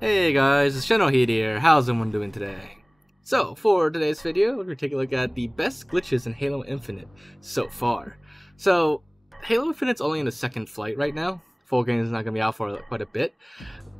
Hey guys, it's Generalkidd here. How's everyone doing today? So, for today's video, we're going to take a look at the best glitches in Halo Infinite so far. So, Halo Infinite's only in the second flight right now. Full game is not going to be out for quite a bit.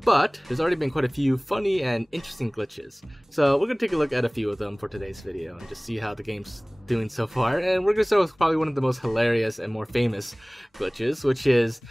But, there's already been quite a few funny and interesting glitches. So, we're going to take a look at a few of them for today's video and just see how the game's doing so far. And we're going to start with probably one of the most hilarious and more famous glitches, which is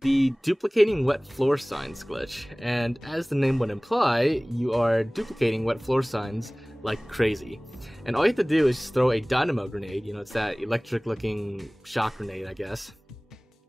the duplicating wet floor signs glitch, and as the name would imply, you are duplicating wet floor signs like crazy. And all you have to do is just throw a dynamo grenade, you know, it's that electric looking shock grenade, I guess.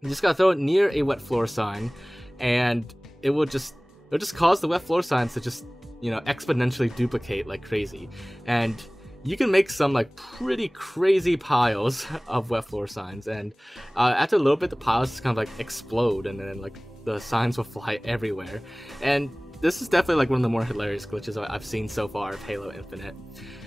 You just gotta throw it near a wet floor sign, and it will just it'll just cause the wet floor signs to just, you know, exponentially duplicate like crazy. And you can make some like pretty crazy piles of wet floor signs and uh, after a little bit the piles just kind of like explode and then like the signs will fly everywhere. And this is definitely like one of the more hilarious glitches I've seen so far of Halo Infinite.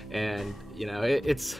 And you know it, it's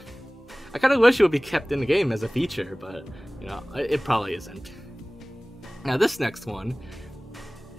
I kind of wish it would be kept in the game as a feature but you know it probably isn't. Now this next one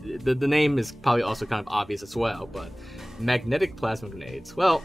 the, the name is probably also kind of obvious as well but magnetic plasma grenades. Well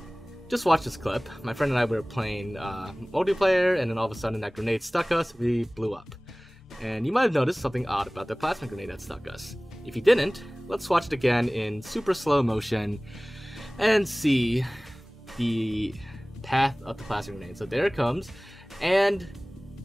just watch this clip. My friend and I were playing uh, multiplayer, and then all of a sudden that grenade stuck us. We blew up. And you might have noticed something odd about the plasma grenade that stuck us. If you didn't, let's watch it again in super slow motion and see the path of the plasma grenade. So there it comes, and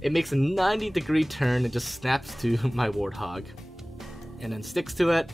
it makes a 90 degree turn and just snaps to my warthog, and then sticks to it,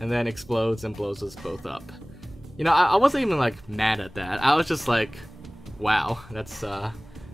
and then explodes and blows us both up. You know, I, I wasn't even like mad at that. I was just like, wow, that's uh,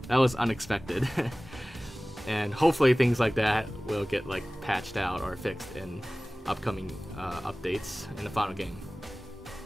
that was unexpected. and hopefully things like that will get like patched out or fixed in upcoming uh, updates in the final game.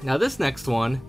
Now this next one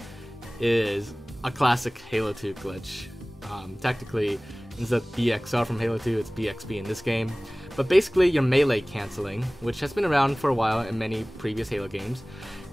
is a classic Halo 2 glitch. Um, technically, instead of BXR from Halo 2, it's BXB in this game. But basically, you're melee canceling, which has been around for a while in many previous Halo games,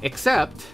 except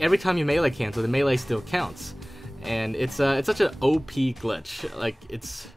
every time you melee cancel, the melee still counts, and it's uh, it's such an OP glitch. Like it's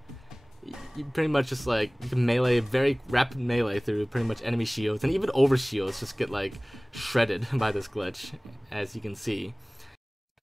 you pretty much just like you can melee very rapid melee through pretty much enemy shields, and even over shields just get like shredded by this glitch, as you can see.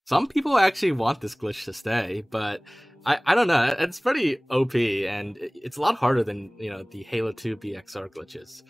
Some people actually want this glitch to stay, but I, I don't know. It's pretty OP, and it's a lot harder than you know the Halo 2 BXR glitches.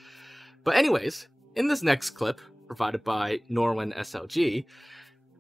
But anyways, in this next clip, provided by Norwin SLG,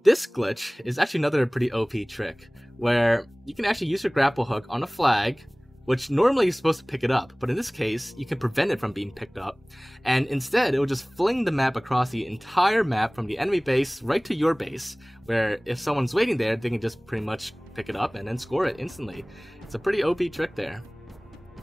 this glitch is actually another pretty OP trick, where you can actually use your grapple hook on a flag, which normally you're supposed to pick it up, but in this case, you can prevent it from being picked up, and instead it will just fling the map across the entire map from the enemy base right to your base, where if someone's waiting there, they can just pretty much pick it up and then score it instantly. It's a pretty OP trick there.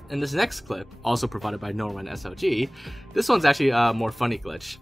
In this next clip, also provided by Norwin SLG, this one's actually a more funny glitch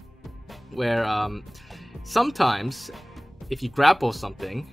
where um, sometimes if you grapple something,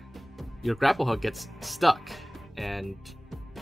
your grapple hook gets stuck, and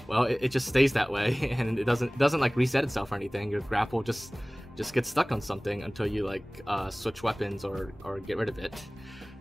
well, it, it, just stays that way, and it doesn't doesn't like reset itself or anything. Your grapple just just gets stuck on something until you like uh, switch weapons or or get rid of it.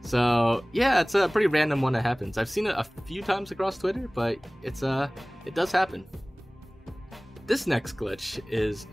So yeah, it's a pretty random one that happens. I've seen it a few times across Twitter, but it's uh it does happen. This next glitch is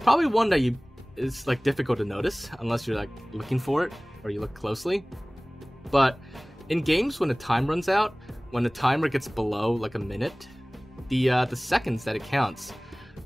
probably one that you is like difficult to notice unless you're like looking for it or you look closely. But in games when the time runs out, when the timer gets below like a minute, the uh, the seconds that it counts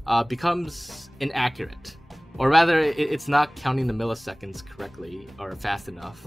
uh, becomes inaccurate, or rather, it, it's not counting the milliseconds correctly or fast enough.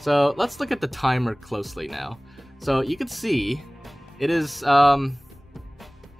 So let's look at the timer closely now. So you can see it is um,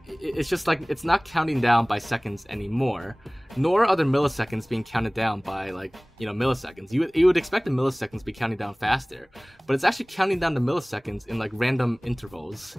it's just like it's not counting down by seconds anymore nor are there milliseconds being counted down by like you know milliseconds. You you would expect the milliseconds to be counting down faster, but it's actually counting down the milliseconds in like random intervals.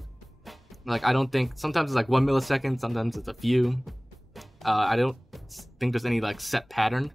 Like I don't think sometimes it's like one millisecond, sometimes it's a few. Uh, I don't think there's any like set pattern.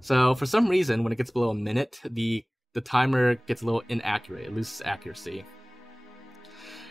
So for some reason, when it gets below a minute, the the timer gets a little inaccurate. It loses accuracy.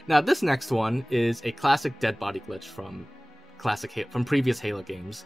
Now this next one is a classic dead body glitch from classic from previous Halo games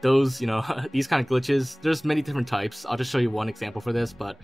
those, you know, these kind of glitches, there's many different types. I'll just show you one example for this, but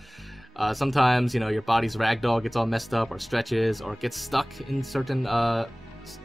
uh, sometimes, you know, your body's ragdoll gets all messed up or stretches or gets stuck in certain uh,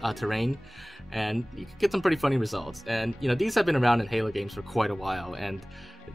uh, terrain, and you can get some pretty funny results. And you know these have been around in Halo games for quite a while, and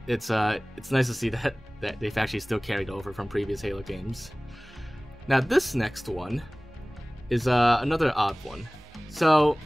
it's uh it's nice to see that that they've actually still carried over from previous Halo games. Now this next one is uh, another odd one. So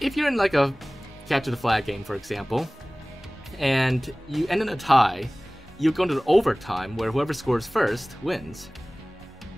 if you're in like a capture the flag game, for example, and you end in a tie, you go into overtime where whoever scores first wins.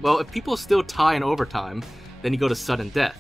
Well, if people still tie in overtime, then you go to sudden death.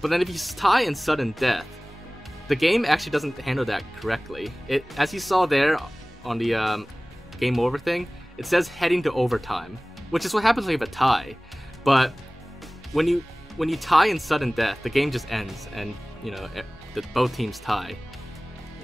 But then if you tie in sudden death, the game actually doesn't handle that correctly. It, as you saw there on the um, game over thing, it says heading to overtime, which is what happens when you have a tie. But when you when you tie in sudden death, the game just ends, and you know the, both teams tie.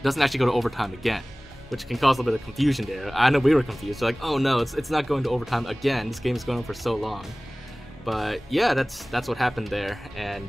It doesn't actually go to overtime again, which can cause a little bit of confusion there. I know we were confused. We're like, oh no, it's it's not going to overtime again. This game is going on for so long. But yeah, that's that's what happened there, and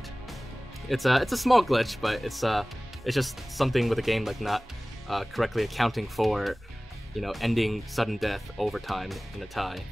it's a it's a small glitch, but it's uh it's just something with a game like not uh, correctly accounting for you know ending sudden death overtime in a tie.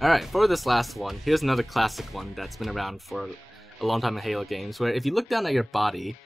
Alright, for this last one, here's another classic one that's been around for a long time in Halo games, where if you look down at your body,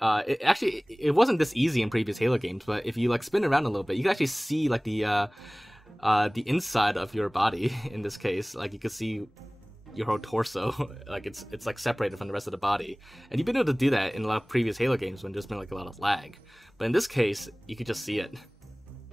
uh, it actually it wasn't this easy in previous Halo games, but if you like spin around a little bit, you can actually see like the uh, uh, the inside of your body. In this case, like you can see your whole torso, like it's it's like separated from the rest of the body, and you've been able to do that in a lot of previous Halo games when there's been like a lot of lag, but in this case, you could just see it.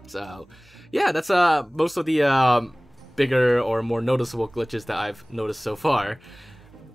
So, yeah, that's uh most of the um, bigger or more noticeable glitches that I've noticed so far.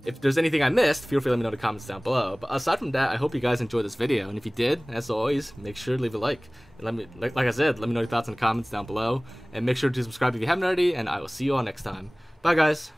If there's anything I missed, feel free to let me know in the comments down below. But aside from that, I hope you guys enjoyed this video. And if you did, as always, make sure to leave a like. And let me, like, like I said, let me know your thoughts in the comments down below. And make sure to subscribe if you haven't already. And I will see you all next time. Bye, guys.